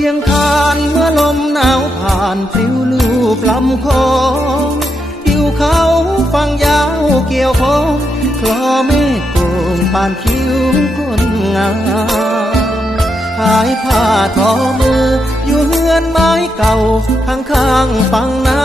ียงคานพริ้วผ่านปลูบลำคองทิวเขาฟังยาวเกี่ยวคองคลอเมฆโกงผ่านคิ้วคนงามหายผ้าทอมือ อยู่เฮือนไม้เก่าข้างข้างๆฝั่งน้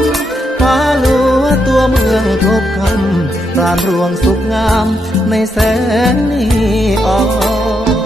ำฟ้าลัวตัวเมืองทบคำปรานรวงสุขงามในแสงนีออน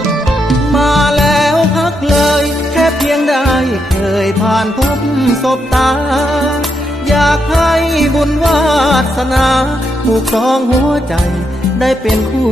ยผ่านพบศบตา อยากให้บุญวาสนาผูกสองหัวใจได้เป็นคู่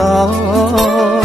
สอง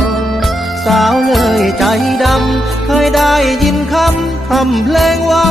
สาวเลยใจดำ เคยได้ยินคำคำเพลงว้า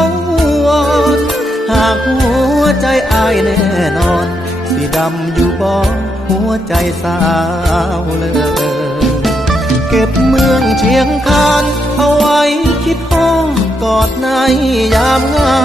วอนหากหัวใจอายแน่นอนสิดำอยู่บ่หัวใจสาวเลย เก็บเมืองเชียงคาน ดในยามเงา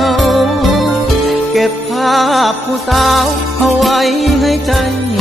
เก็บภาพผู้สาวเอาไว้ให้ใจ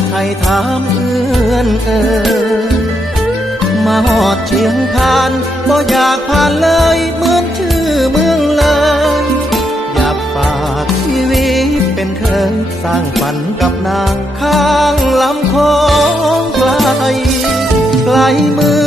ใครถามเอื้อนเอ่ยมาหอดเชียงคานบ่อยากผ่านเลยเหมือนชื่อเมืองเลยอยากฝากชีวิตเป็นเคยสร้างฝันกับนางข้างลำคองไกลไกลมือ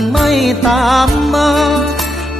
อนไม่ตามมา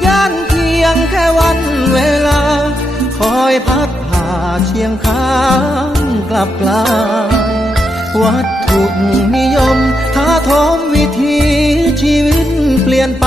ย่านเพียงแค่วันเวลา คอยพัดผ่าเชียงคานกลับกลาย วัตถุนิยมท้าทอมวิถีชีวิตเปลี่ยนไป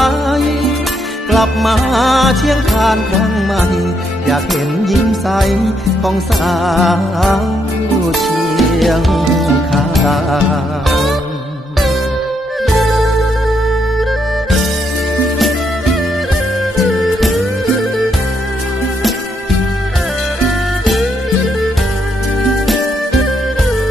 กลับมาเชียงคานครั้งใหม่ อยากเห็นยิ้มใสของสาวเชียงคาน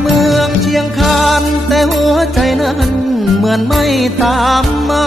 เมืองเชียงคานแต่หัวใจนั้นเหมือนไม่ตามมา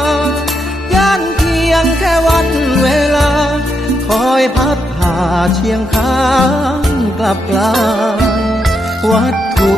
ย่านเพียงแค่วันเวลา คอยพัดผ่าเชียงคานกลับกลายวัตถุ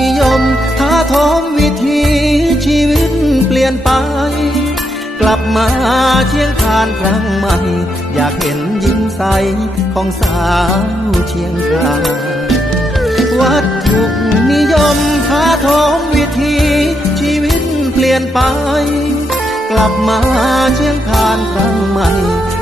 นิยมท้าทมวิถีชีวิตเปลี่ยนไป กลับมาเชียงคานครั้งใหม่ อยากเห็นยิ้มใสของสาวเชียงคานวัตถุนิยม ทมวิธีชีวิตเปลี่ยนไป กลับมาเชียงคานครั้งใหม่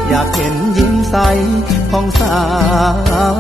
อยากเห็นยิ้มใสของสาว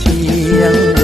เชียง